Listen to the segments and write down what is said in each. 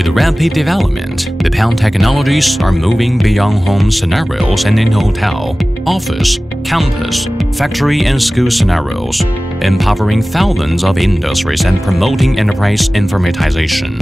With rapid development, the PON technologies are moving beyond home scenarios and in hotel, office, campus, factory, and school scenarios, empowering thousands of industries and promoting enterprise informatization.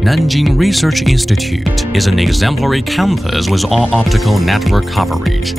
Nanjing Research Institute is an exemplary campus with all optical network coverage.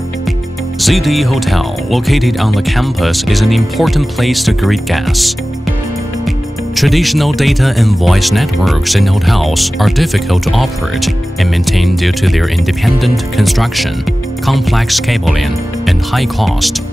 ZTE Hotel, located on the campus, is an important place to greet guests. Traditional data and voice networks in hotels are difficult to operate and maintain due to their independent construction, complex cabling, and high cost.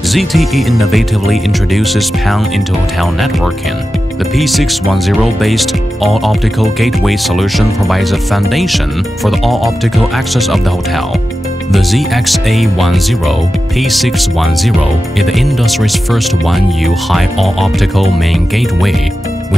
ZTE innovatively introduces PON into hotel networking. The P610-based all-optical gateway solution provides a foundation for the all-optical access of the hotel. The ZXA10 P610 is the industry's first 1U high all-optical main gateway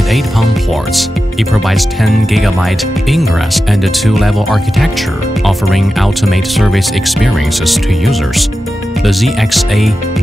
with 8 PON ports, it provides 10 GB ingress and a two-level architecture, offering ultimate service experiences to users. The ZXA10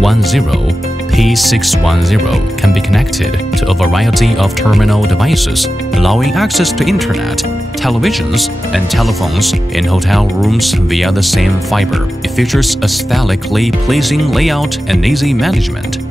P610 can be connected to a variety of terminal devices, allowing access to internet, televisions, and telephones in hotel rooms via the same fiber. It features aesthetically pleasing layout and easy management.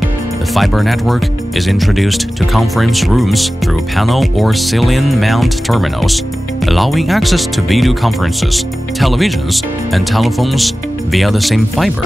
Fiber network is introduced to conference rooms through panel or ceiling mount terminals, allowing access to video conferences, televisions, and telephones via the same fiber.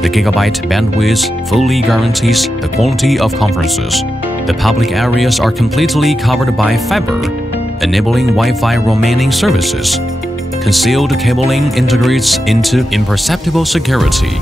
The gigabyte bandwidth fully guarantees the quality of conferences. The public areas are completely covered by fiber, enabling Wi-Fi roaming services. Concealed cabling integrates into imperceptible security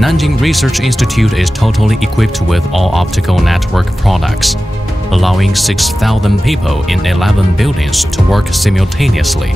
Nanjing Research Institute is totally equipped with all optical network products, allowing 6,000 people in 11 buildings to work simultaneously.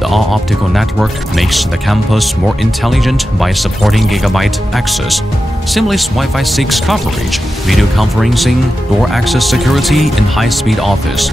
The all-optical network makes the campus more intelligent by supporting gigabit access, seamless Wi-Fi 6 coverage, video conferencing, door access security, and high-speed office.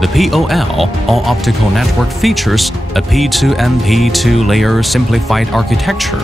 The POL, all-optical network features a P2MP2 layer simplified architecture,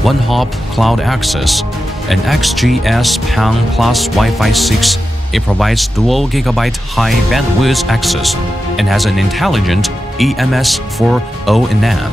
one-hop cloud access, and XGS PON plus Wi-Fi 6. It provides dual gigabit high bandwidth access and has an intelligent EMS for O&M.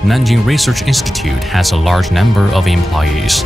Nanjing Research Institute has a large number of employees.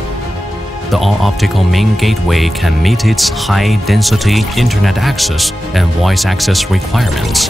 The all-optical main gateway can meet its high-density internet access and voice access requirements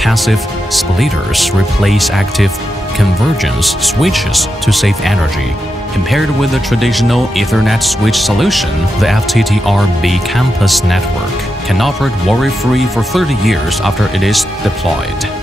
passive splitters replace active convergence switches to save energy. Compared with the traditional Ethernet switch solution, the FTTR-B campus network can operate worry-free for 30 years after it is deployed.